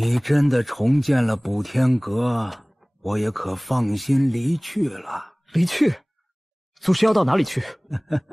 你真的重建了补天阁，我也可放心离去了。离去？祖师要到哪里去？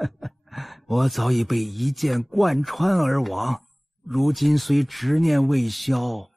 我早已被一剑贯穿而亡，如今虽执念未消，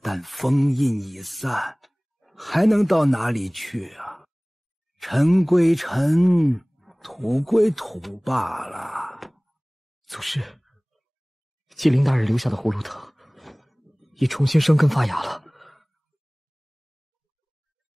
但封印已散，还能到哪里去啊？尘归尘，土归土罢了。祖师，纪灵大人留下的葫芦藤已重新生根发芽了，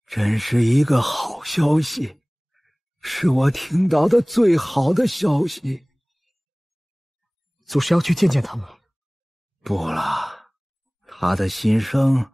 真是一个好消息，是我听到的最好的消息。祖师要去见见他吗？不了，他的心声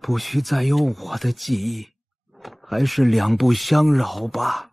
不需再有我的记忆，还是两不相扰吧。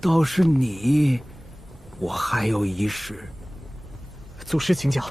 倒是你，我还有一事。祖师，请讲。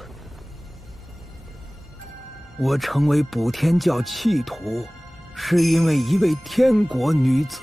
我成为补天教弃徒，是因为一位天国女子。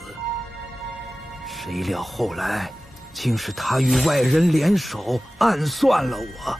谁料后来……竟是他与外人联手暗算了我，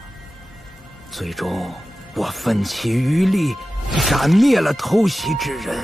最终我奋起余力斩灭了偷袭之人，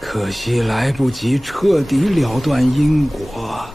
可惜来不及彻底了断因果。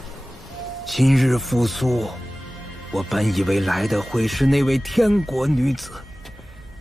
今日复苏，我本以为来的会是那位天国女子，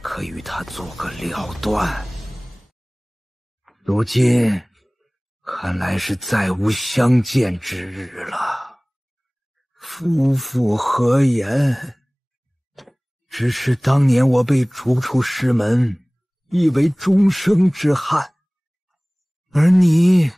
可与他做个了断。如今看来是再无相见之日了。夫妇何言？只是当年我被逐出师门，以为终生之憾。而你，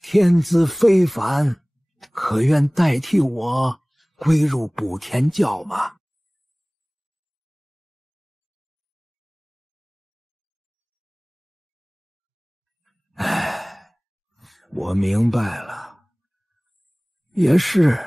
天资非凡，可愿代替我归入补天教吗？唉，我明白了，也是。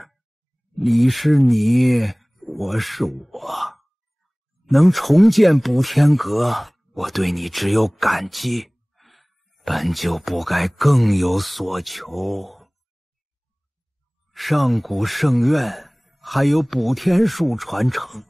你是你，我是我，能重建补天阁，我对你只有感激，本就不该更有所求。上古圣院还有补天术传承，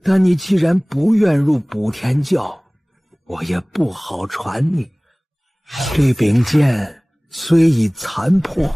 但你既然不愿入补天教，我也不好传你。这柄剑虽已残破。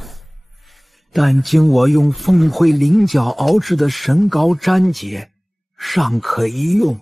但经我用凤会灵角熬制的神膏粘结，尚可一用。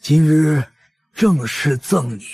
今日正式赠你。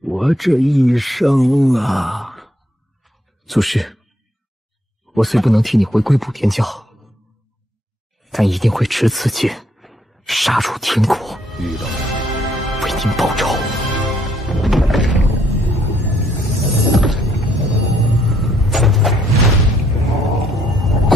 我这一生啊，祖师，我虽不能替你回归补天教，但一定会持此剑杀入天国，为您报仇。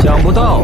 想不到，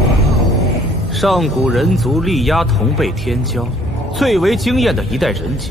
上古人族力压同辈天骄，最为惊艳的一代人杰，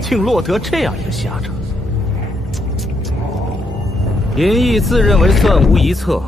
竟落得这样一个下场。隐逸自认为算无一策，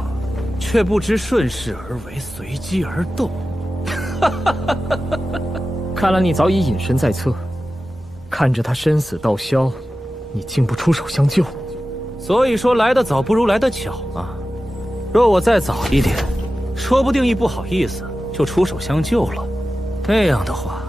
却不知顺势而为，随机而动。哈哈哈哈哈看来你早已隐身在侧，看着他生死道消，你竟不出手相救。所以说，来得早不如来得巧嘛。若我再早一点。说不定一不好意思就出手相救了，那样的话，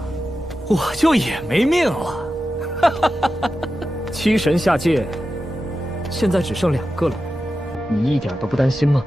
我就也没命了。七神下界，现在只剩两个了，你一点都不担心吗？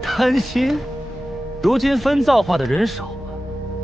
担心？如今分造化的人少了，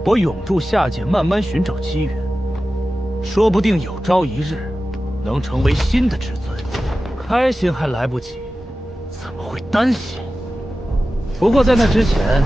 我永驻下界，慢慢寻找机缘，说不定有朝一日能成为新的至尊。开心还来不及，怎么会担心？不过在那之前，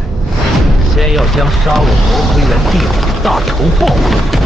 先要将杀我魔魁园弟子的大仇报了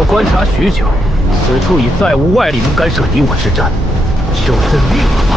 我观察许久，此处已再无外力能干涉你我之战。就认命了吧。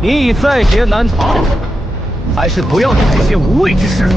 你已在劫难逃，还是不要做这些无谓之事。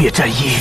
灭战衣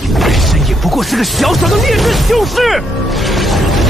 本身也不过是个小小的灭阵修士。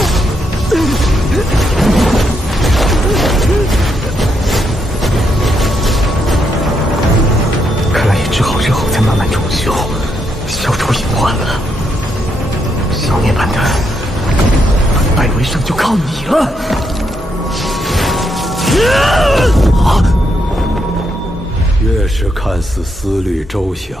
周详，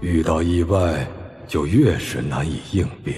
遇到意外就越是难以应变。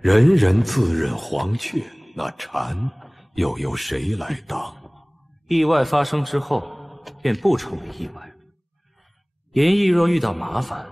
人人自认黄雀，那蝉又由谁来当？意外发生之后，便不成为意外。严毅若遇到麻烦，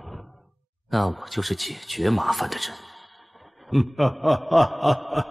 那我就是解决麻烦的人。哈哈哈哈哈！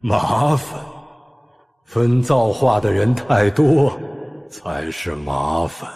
麻烦，分造化的人太多，才是麻烦。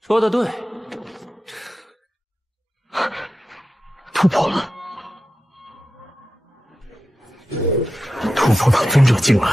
说的对，突破了，突破到分者境了，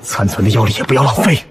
残存的妖力也不要浪费。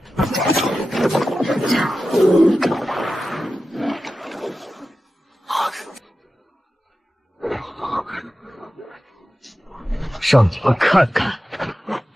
让你们看看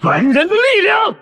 凡人的力量。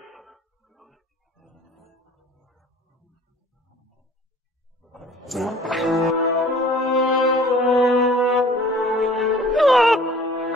啊！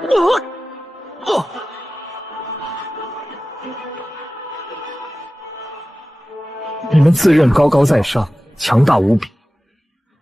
啊！啊！你们自认高高在上，强大无比，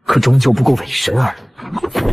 可终究不过伪神而已。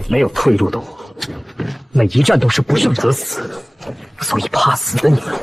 没有退路的我，每一战都是不胜则死，所以怕死的你们，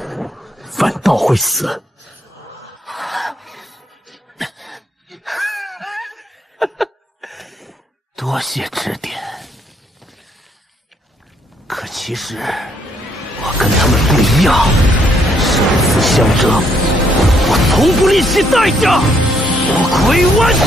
反倒会死。多谢指点，可其实我跟他们不一样，生死相争，我从不吝惜代价，不愧万剑。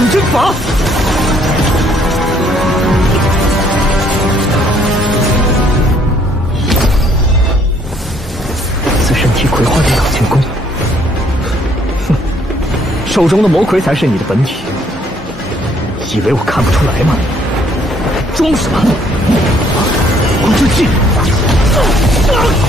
鲲鹏真法。身体葵花电脑进攻，哼，手中的魔葵才是你的本体，以为我看不出来吗？装什么？光之镜！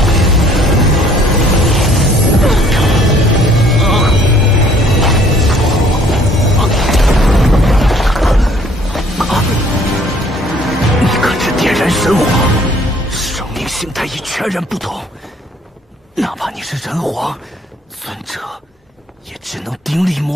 你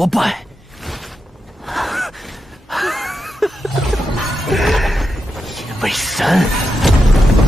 膜拜。因为神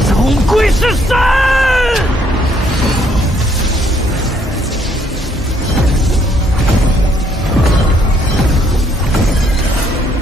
终归是神。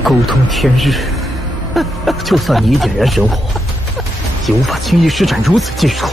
沟通天日，就算你点燃神火，也无法轻易施展如此技术。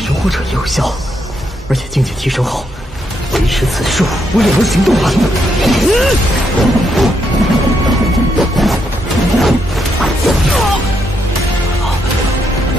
萤火者有效而且境界提升后维持此术我也能行动了嗯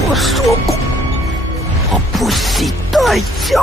我说过我不惜代价。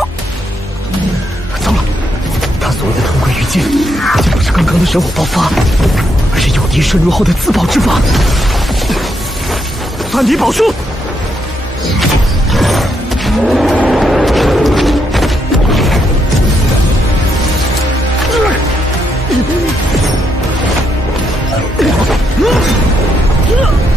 糟了他所谓的同归于尽竟不是刚刚的神火爆发而是诱敌深入后的自保之法？翻体宝术 Thank you.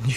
黄玉，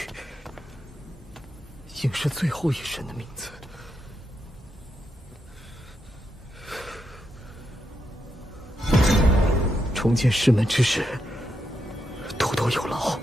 竟是最后一神的名字。重建师门之时，多多有劳。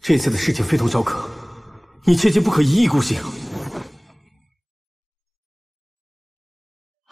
这次的事情非同小可，你切记不可一意孤行。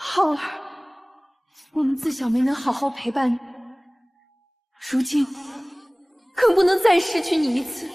浩儿，我们自小没能好好陪伴你，如今更不能再失去你一次。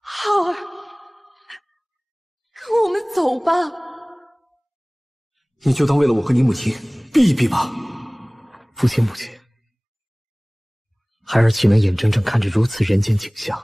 浩儿，跟我们走吧。你就当为了我和你母亲避一避吧。父亲、母亲，孩儿岂能眼睁睁看着如此人间景象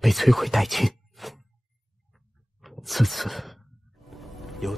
被摧毁殆尽？此次有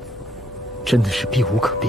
真的是避无可避。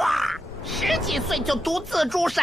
哇，十几岁就独自诸神，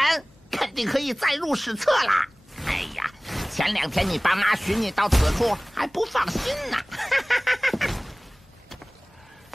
肯定可以载入史册啦！哎呀，前两天你爸妈寻你到此处，还不放心呢。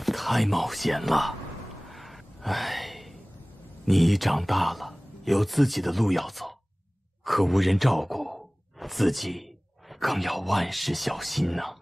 太冒险了，唉，你已长大了，有自己的路要走，可无人照顾，自己更要万事小心呐。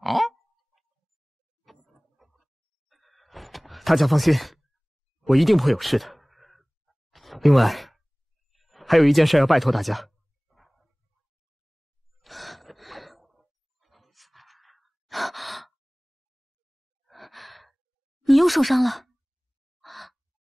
哦，大家放心，我一定不会有事的。另外，还有一件事要拜托大家。你又受伤了，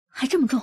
还这么重。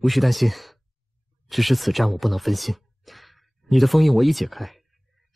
无需担心，只是此战我不能分心。你的封印我已解开，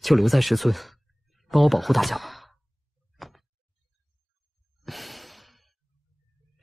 就留在石村，帮我保护大家吧。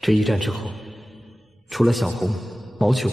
这一战之后，除了小红、毛球，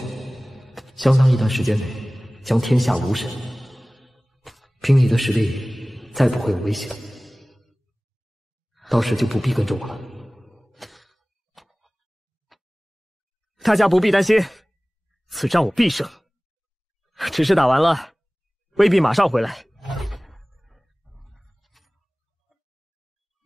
相当一段时间内将天下无神。凭你的实力，再不会有危险。到时就不必跟着我了。大家不必担心，此战我必胜。只是打完了，未必马上回来。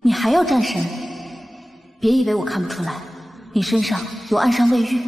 你还要战神？别以为我看不出来，你身上有暗伤未愈。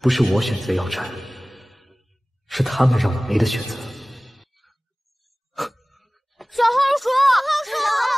不是我选择要战，是他们让我没得选择。小红薯，小红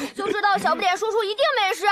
薯，就知道小不点叔叔一定没事。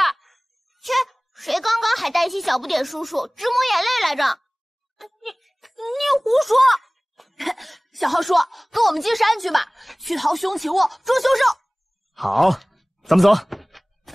切，谁刚刚还担心小不点叔叔直抹眼泪来着？你你胡说！小浩叔，跟我们进山去吧，去讨凶禽窝捉凶兽。好，咱们走。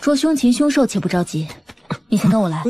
捉凶擒凶兽且不着急，你先跟我来。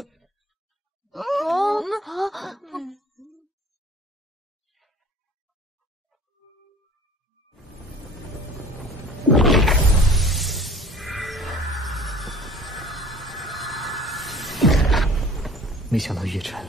没想到月辰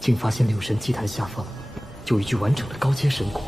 竟发现柳神祭坛下方有一具完整的高阶神骨。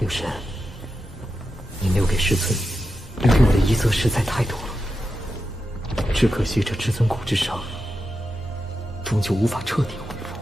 六神，你留给师尊、留给我的遗泽实在太多了，只可惜这至尊骨之伤，终究无法彻底恢复。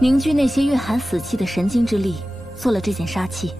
凝聚那些蕴含死气的神经之力，做了这件杀器，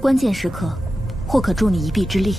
关键时刻，或可助你一臂之力。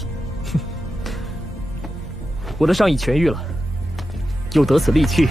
我的伤已痊愈了，又得此利器，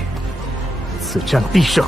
此战必胜。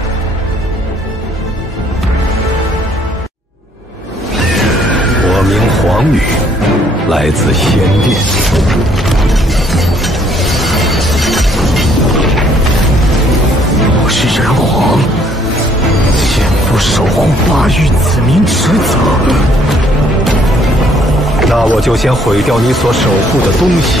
我就先毁掉你所守护的东西，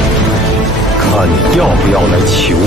看你要不要来求我。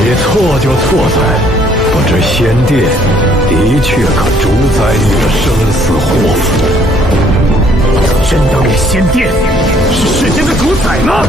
你错就错在。不知仙殿的确可主宰你的生死祸福。真当你仙殿是世间的主宰吗？